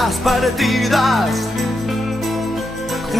las partidas.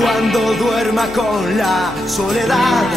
Cuando duerma con la soledad.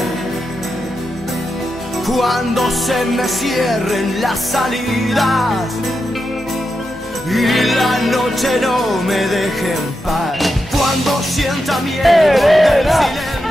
Cuando se me cierren las salidas. Y la noche no me deje en paz. Cuando sienta miedo del silencio.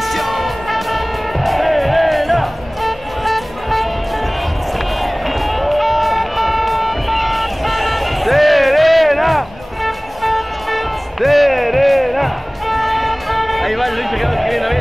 Ahí va Luis que ver la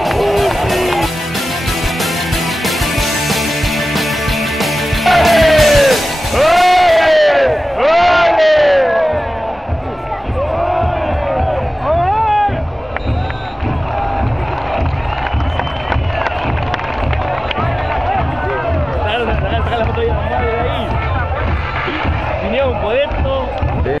de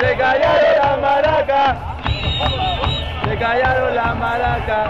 Se callaron las maracas. Se callaron las maracas.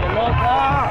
Pelota.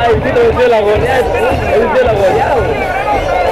Ay, sí, lo la goleada. Lo la goleada.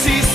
see